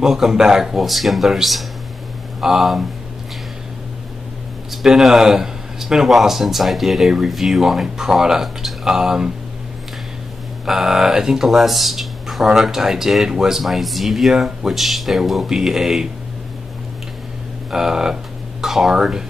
Welcome back, Wolfskinders. Um, it's been a it's been a while since I did a review on a product. Um, uh, I think the last product I did was my Zevia, which there will be a uh, card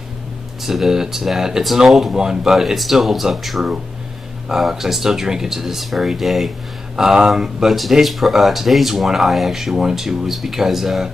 to the to that. It's an old one, but it still holds up true because uh, I still drink it to this very day. Um, but today's pro, uh, today's one I actually wanted to was because uh,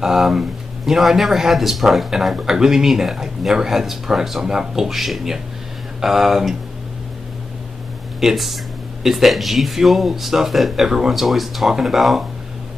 um, you know I never had this product, and I, I really mean that I've never had this product, so I'm not bullshitting you. Um, it's it's that G Fuel stuff that everyone's always talking about.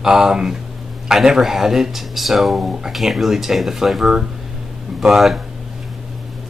Um, I never had it, so I can't really tell you the flavor. But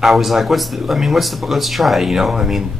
I was like, "What's the? I mean, what's the? Let's try." You know, I mean,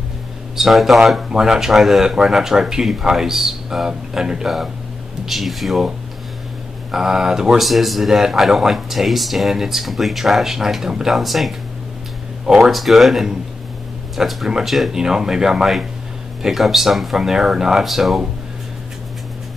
so I thought, why not try the? Why not try PewDiePie's uh, uh, G Fuel? Uh, the worst is that I don't like the taste, and it's complete trash, and I dump it down the sink. Or it's good, and that's pretty much it. You know, maybe I might pick up some from there or not. So,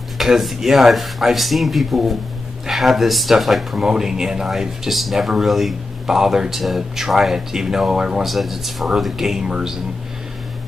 because yeah, I've I've seen people have this stuff like promoting, and I've just never really bothered to try it, even though everyone says it's for the gamers and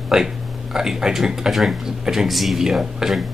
like I, I drink I drink I drink Zevia, I drink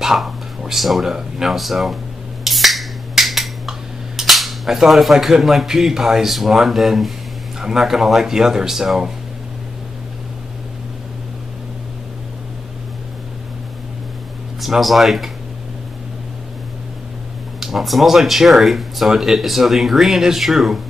pop or soda, you know, so. I thought if I couldn't like PewDiePie's one, then I'm not gonna like the other, so. It smells like well, it smells like cherry, so it, it so the ingredient is true.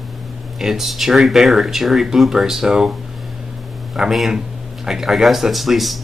It's cherry berry, cherry blueberry, so I mean, I, I guess that's at least.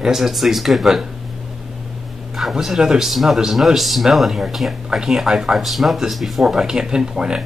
I guess that's at least good, but God, what's that other smell? There's another smell in here. I can't. I can't. I've, I've smelled this before, but I can't pinpoint it.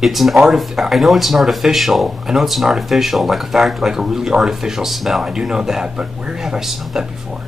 It's an artif. I know it's an artificial. I know it's an artificial, like a fact, like a really artificial smell. I do know that, but where have I smelled that before?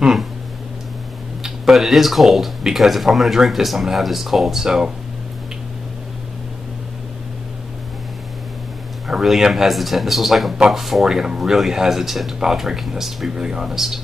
Hmm. But it is cold because if I'm gonna drink this, I'm gonna have this cold. So. I really am hesitant. This was like a buck 40 and I'm really hesitant about drinking this to be really honest.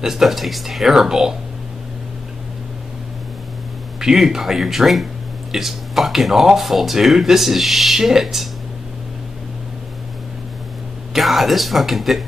This stuff tastes terrible. PewDiePie, your drink is fucking awful, dude. This is shit. God, this fucking thing.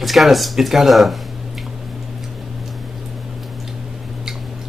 It's got a. It's got a.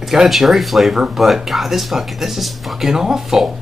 It's got a cherry flavor, but God, this fucking. This is fucking awful.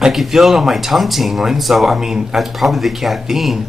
I can feel it on my tongue tingling, so I mean, that's probably the caffeine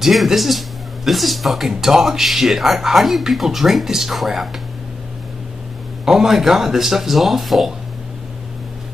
dude, this is this is fucking dog shit. I, how do you people drink this crap? Oh my god, this stuff is awful.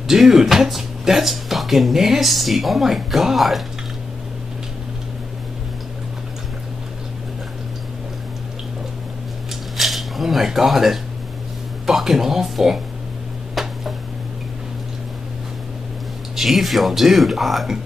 Dude, that's that's fucking nasty. Oh my god. Oh my god, that's fucking awful. G Fuel, dude,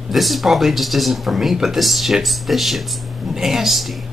this is probably just isn't for me, but this shit's this shit's nasty.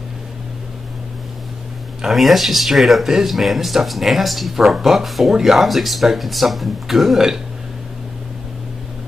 I mean, that's just straight up is, man. This stuff's nasty. For a buck forty, I was expecting something good.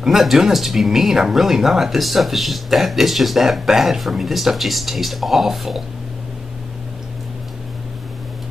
I'm not doing this to be mean. I'm really not. This stuff is just that. It's just that bad for me. This stuff just tastes awful.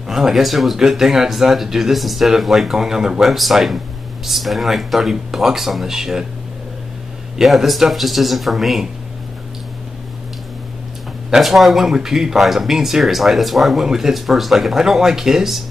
Well, I guess it was a good thing I decided to do this instead of like going on their website and spending like 30 bucks on this shit. Yeah, this stuff just isn't for me. That's why I went with PewDiePie's. I'm being serious. I, that's why I went with his first. Like, if I don't like his,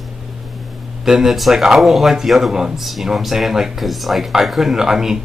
then it's like I won't like the other ones. You know what I'm saying? Like, cause like I couldn't. I mean,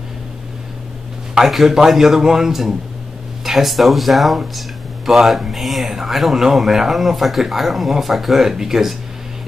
I could buy the other ones and test those out, but man, I don't know, man. I don't know if I could. I don't know if I could because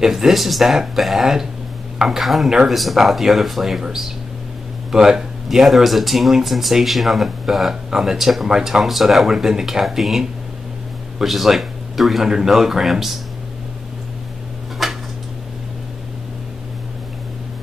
if this is that bad, I'm kind of nervous about the other flavors. But yeah, there was a tingling sensation on the uh, on the tip of my tongue, so that would have been the caffeine which is like 300 milligrams.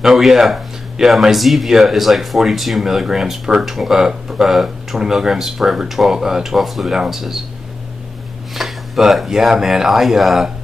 Oh yeah, yeah. My Zevia is like 42 milligrams per tw- uh, uh, 20 milligrams for every 12 uh, 12 fluid ounces. But yeah, man, I uh,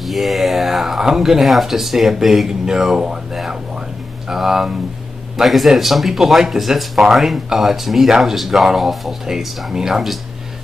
yeah, I'm gonna have to say a big no on that one. Um, like I said, if some people like this, that's fine. Uh, to me, that was just god awful taste. I mean, I'm just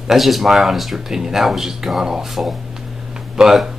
that's just my honest opinion. That was just god awful. But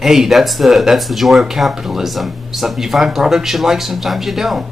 hey, that's the that's the joy of capitalism. Some you find products you like, sometimes you don't.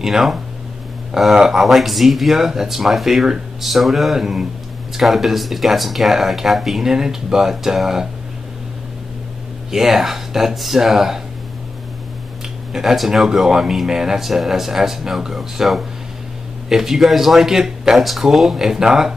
You know, uh, I like Zevia. That's my favorite soda, and it's got a bit of it's got some ca- uh, caffeine in it. But uh, yeah, that's uh, that's a no go on me, man. That's a that's a, that's a no go. So if you guys like it, that's cool. If not,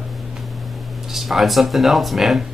just find something else, man.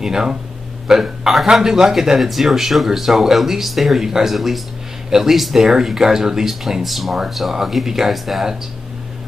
You know. But I kind of do like it that it's zero sugar. So at least there, you guys, at least at least there, you guys are at least playing smart. So I'll give you guys that.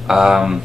Um,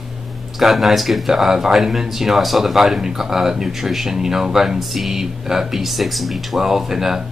it's got nice, good uh, vitamins. You know, I saw the vitamin uh, nutrition. You know, vitamin C, uh, B6, and B12, and uh,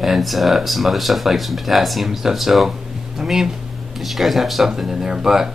and uh, some other stuff like some potassium stuff. So, I mean, you guys have something in there. But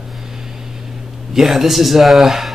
yeah, this is uh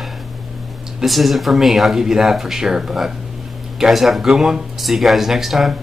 this isn't for me. I'll give you that for sure. But guys, have a good one. See you guys next time.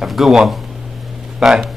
Have a good one. Bye.